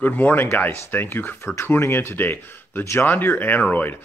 Good morning, guys. Thank you for tuning in today. The John Deere Aneroid.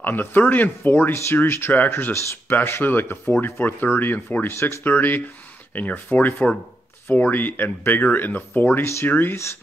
On the 30 and 40 series tractors, especially like the 4430 and 4630, and your 4440 and bigger in the 40 series,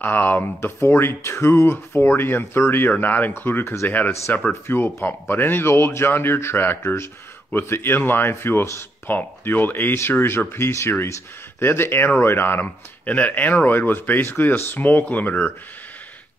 um, the 42, 40, and 30 are not included because they had a separate fuel pump. But any of the old John Deere tractors with the inline fuel pump, the old A series or P series, they had the aneroid on them. And that aneroid was basically a smoke limiter.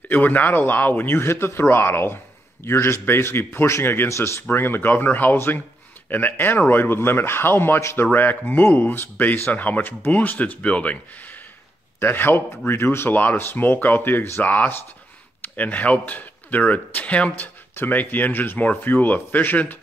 It would not allow, when you hit the throttle, you're just basically pushing against the spring in the governor housing. And the aneroid would limit how much the rack moves based on how much boost it's building that helped reduce a lot of smoke out the exhaust and helped their attempt to make the engines more fuel efficient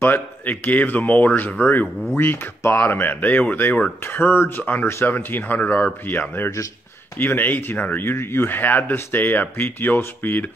but it gave the motors a very weak bottom end. They were they were turds under 1700 RPM. They were just even 1800. You you had to stay at PTO speed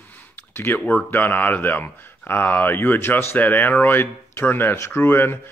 to get work done out of them. Uh, you adjust that aneroid, turn that screw in,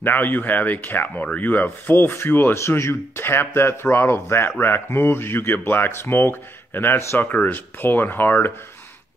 now you have a cat motor. You have full fuel. As soon as you tap that throttle, that rack moves, you get black smoke, and that sucker is pulling hard.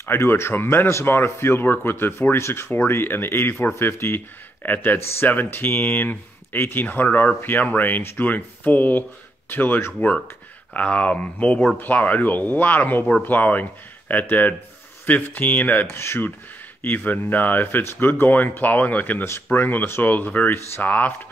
I do a tremendous amount of field work with the 4640 and the 8450 at that 17, 1800 RPM range doing full tillage work. Um, moldboard plowing. I do a lot of moldboard plowing at that 15, I shoot, even uh, if it's good going plowing like in the spring when the soil is very soft,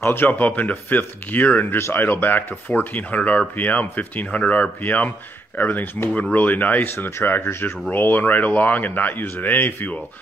I'll jump up into fifth gear and just idle back to 1400 RPM, 1500 RPM. Everything's moving really nice and the tractor's just rolling right along and not using any fuel.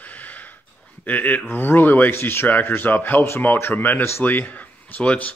It, it really wakes these tractors up, helps them out tremendously. So let's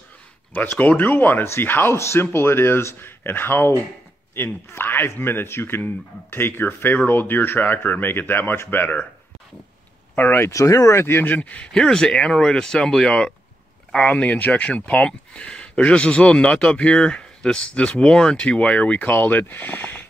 let's go do one and see how simple it is and how in five minutes you can take your favorite old Deere tractor and make it that much better. All right, so here we're at the engine. Here is the aneroid assembly on the injection pump. There's just this little nut up here, this, this warranty wire we called it.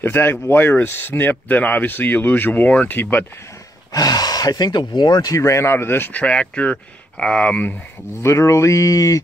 If that wire is snipped, then obviously you lose your warranty, but I think the warranty ran out of this tractor um, literally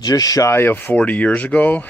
just shy of 40 years ago.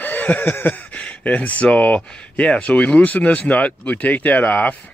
and so, yeah, so we loosen this nut, we take that off.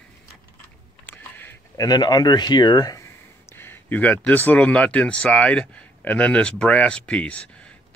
And then under here, you've got this little nut inside and then this brass piece.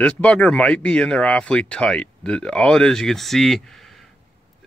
This bugger might be in there awfully tight. All it is, you can see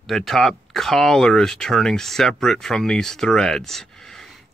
the top collar is turning separate from these threads.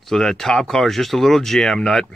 So that top collar is just a little jam nut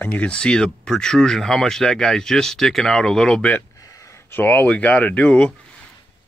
and you can see the protrusion how much that guy's just sticking out a little bit so all we got to do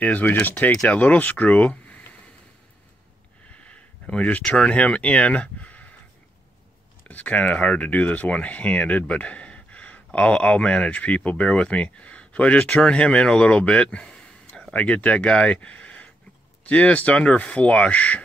is we just take that little screw and we just turn him in it's kind of hard to do this one-handed but I'll, I'll manage people bear with me so I just turn him in a little bit I get that guy just under flush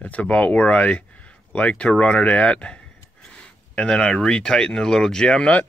that's about where I like to run it at. And then I retighten the little jam nut.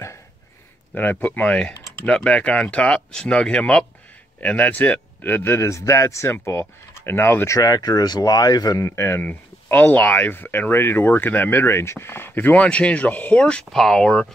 Then I put my nut back on top, snug him up, and that's it. That is that simple. And now the tractor is live and, and alive and ready to work in that mid-range. If you want to change the horsepower,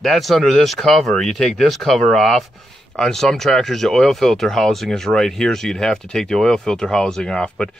that's under this cover. You take this cover off. On some tractors, the oil filter housing is right here, so you'd have to take the oil filter housing off. But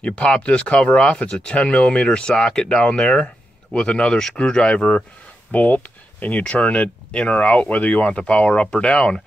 you pop this cover off. It's a 10 millimeter socket down there with another screwdriver bolt and you turn it in or out whether you want the power up or down.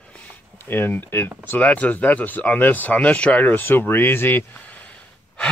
And it, so that's a, that's a, on this, on this tractor it's super easy.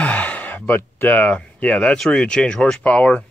but uh, yeah, that's where you change horsepower.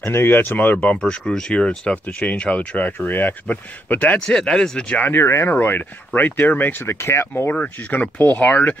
And then you got some other bumper screws here and stuff to change how the tractor reacts. But but that's it. That is the John Deere Aneroid. Right there makes it a cat motor. She's going to pull hard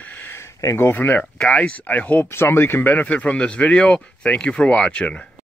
and go from there. Guys, I hope somebody can benefit from this video. Thank you for watching.